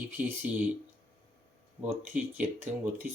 EP 4บทที่ 7 ถึงบทที่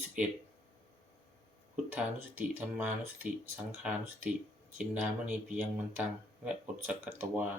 11 พุทธานุสติธรรมานุสติ สังขานุสติ จินดามณีปิยังมันตัง และบทสักกัตวา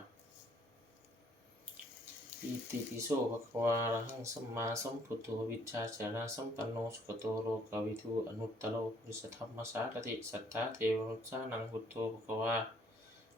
อิติปิโสภควาอะระหังสัมมาสัมพุทโธวิชาจาราสัมปันโนสุขโตโลกวิทูอนุตตโรปุริสธรรมสารติสัทธาเทวนุสสานังพุทโธภควา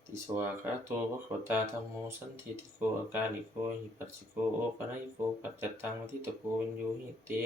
ติสวากาโตภะคะวตาธัมโมสันทิติโกอากาลิโกหิปัสสิโกโอปะนะยิโกปัจจตังวทิตโกวินยูหิติ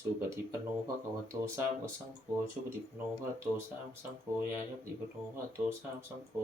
สุปฏิปันโนภะคะวโตสาวกสังโฆชุปฏิปันโนภะคะวะโตสาวกสังโฆยายปฏิปันโนภะคะวะโตสาวกสังโฆ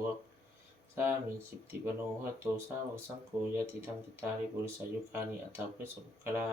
สามีจิตติปโนหะโตสาวกสังโฆยติธรรมจิตาริปุริสายุคานิอัตถาภิสุขลา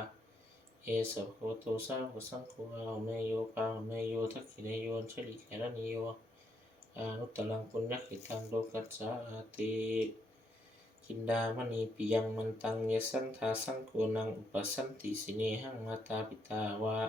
เอสะภะคะวะโตสาวกสังโฆอาเนโยปาเนโยทักขิเนโยอัญชลิเขรณิโย อานุตตลังปุญญคิตังโลกัสสาติจินดามณีปิยังมันตังยสันทาสังโฆนังอุปสันติสิเนหังมาตาปิตาวะ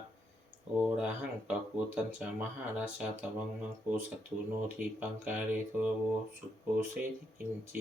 โอราหังปะโพตัญจามหาราชาตวังมังโคสัตตุโนทีปังกาเรโทโวสุโปเสทิกินเจ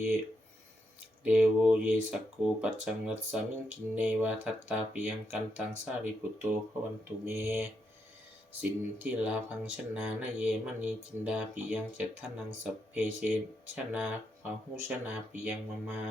เดโวเยสักโกปัจจังรัสสมิงกินเนวาทัตตาปิยังกันตังสาริปุตโตภวันตุเม สินที่ลาพังชนานาเยมณีจินดาปิยังเจตทนังสัพเพเชชนาพาหุชนาปิยังมามา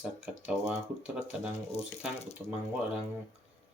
สักกัตตวาพุทธรัตนังโอสทังอุตมังวรัง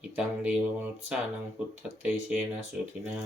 อิตังเดวมนุสสานังพุทธเตเชนะสุทินา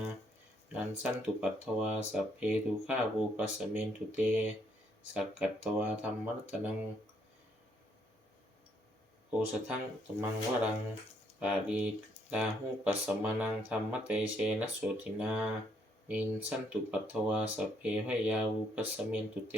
นันสันตุปัตถวาสัพเพทุข้าภูปัสสเมนตุเตสักกัตตวาธรรมรัตนังโอสทังตมังวรังปาดี ลาหูปัสสมานังธรรมเตเชนะสุทินา นินสันตุปัตวาสัพเพพยาวุปัสสเมนตุเต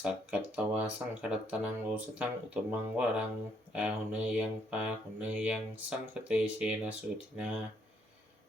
สักกัตตวาสังครัตนังโอสทังอุตมังวรัง อาหุเนยังปาหุเนยังสังคเตเชนะสุทินา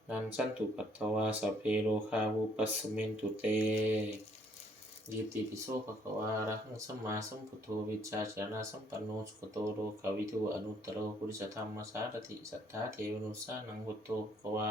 นันสันตุปัตวาสเพโลคาวุปัสสเมนตุเต ยิติปิโสภะคะวาระหังสัมมาสัมพุทโธวิชาจาราสัมปันโนสุขโตโลกวิทูอนุตตโรปุริสธรรมสารติสัทธาเทวนุสานังพุทโธภะคะวา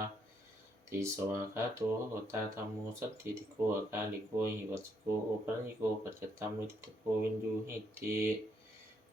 ติสวากขาโตภะคะตาธัมโมสัตถิติโกอากาลิโกหิวัสโกโอปะนิโกปัจจตัมวิทิตโกวินยูหิติ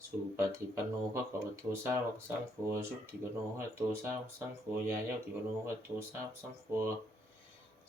สุปฏิปันโนภะคะวะโตสาวกสังโฆสุปฏิปันโนภะโตสาวกสังโฆยายะปฏิปันโนภะโตสาวกสังโฆ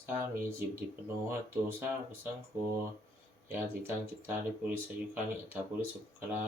สามีจิปฏิปันโนภะโตสาวกสังโฆ ยาติตังจิตตาริปุริสยุคานิอัตถาปุริสุขลา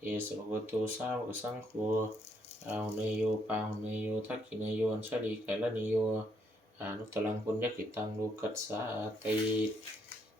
เอสะภะคะวะโตสาวกสังโฆอาหุเนโยปาหุเนโยทักขิเนโยอัญชลีไกลนิโยอานุตตลังปุญญกิตังโลกัสสาติ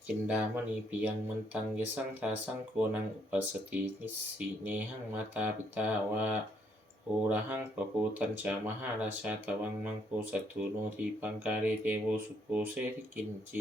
จินดามณีปิยังมันตังยสังทาสังโฆนังอุปสตินิสิเนหังมาตาปิตาวาโอระหังปะโพตัญจามหาราชาตวังมังโคสัตถุโนทีปังกาเรเตโวสุโกเสทิกินเจ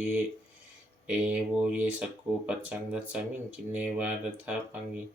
เอโวเยสกโกปัจจังรัสมิงกินเนวารัทาปังยิ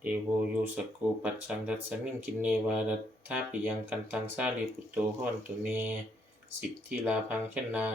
เอโวโยสกโกปัจจังรัสมิงกินเนวารัทาปิยังกันตังสาลีปุตโตหอนตุเมสิทธิลาพังชนา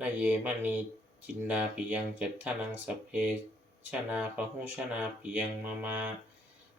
นาเยมณีจินดาปิยังเจตทานังสพเพ ชนาพหุชนาปิยังมามา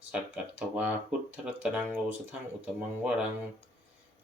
สักกัตถวาพุทธรัตนังโอสทังอุตมังวรัง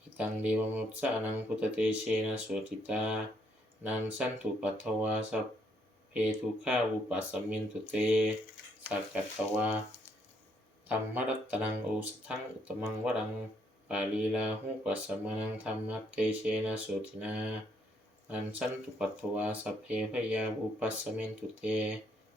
อิตังเดวมุตสานังพุทธเตเชนะโสติตา นันสันตุปัตถวาสัพเพทุข้าวุปัสสมินตุเต สักกัตถวาธรรมรัตนังโอสทังอุตมังวรังปาลีลาหุปัสสมานังธรรมเตเชนะโสตินา นันสันตุปัตถวาสัพเพพยาบุปัสสเมนตุเต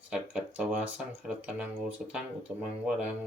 สักกัตตวาสังครัตนังโอสทังอุตมังวรัง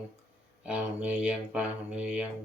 อาเนยังปาเนยัง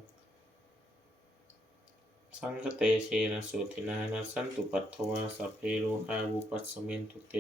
สังคเตเชนะโสตินานันสันตุปัตถวาสัพเพโลกาบุปัสสเมนตุเต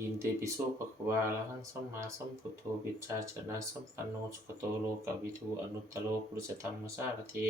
ยินเตปิโสภะควาอะระหังสัมมาสัมพุทโธวิชาจนะสัมปันโนสุขโตโลกวิทูอนุตตโรปุริสธรรมสารติ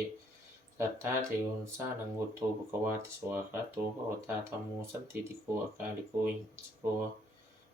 สัทธาเทวนสานังวุตโตภะควาติสวากขาโตภวตาธัมโมสันติติโกอากาลิโกหิสโก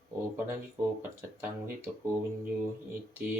โอปนะยิโกปัจจตังลิตโกวินยูอิติ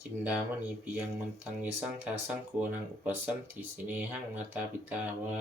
จินดามณีปิยังมันตังยสังทาสังโฆนังอุปสันติสิเนหังมาตาปิตาวะ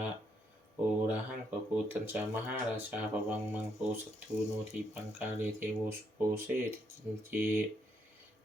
โอระหังปะโพตัญจามหาราชาปวังมังโกสัตถุโนทีปังกาเลเทโวสุโปเสทิกินเจ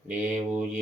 เดโวเย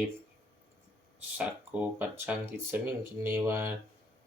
สักโกปัจชังทิสมิงกินเนวา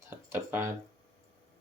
ทัตตปา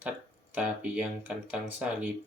ทัตตาปิยังกันตังสาลิป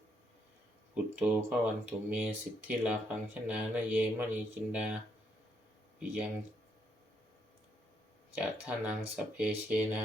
ตโตภวันตุเมสิทธิลาพังชนะนเยมณีจินดาปิยังจะทานังสพเพเชนา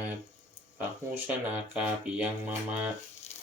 ปะหูชนากาปิยังมามา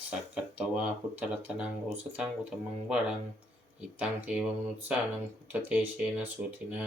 สักกัตตวาพุทธรัตนังโอสทังอุตมังวรังอิตังเทวมนุสสานังพุทธเตเชนะโสตินา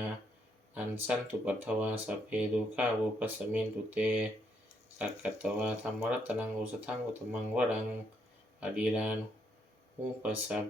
อันสันตุปัทวาสัพเพดุขาวุปัสสมินตุเตสักกัตตวาธรรมรัตนังอุสทังอุตมังวรังอดีลาน อุปสัม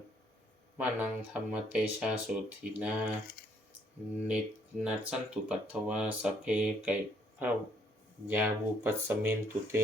มานังธรรมเตชาสุทินานินัสสันตุปัทวาสัพเพไก่พระยาวุปัสมินตุเต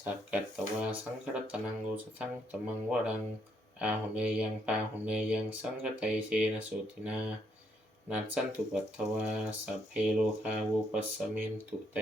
สักกัตตวาสังฆรัตนังอุสทังตมังวรังอาหุเนยังปาหุเนยังสังฆเตเชนะสุทินานัสสันตุปัตถวาสัพเพโลคาวุปัสมินตุเต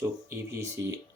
จบ EP 4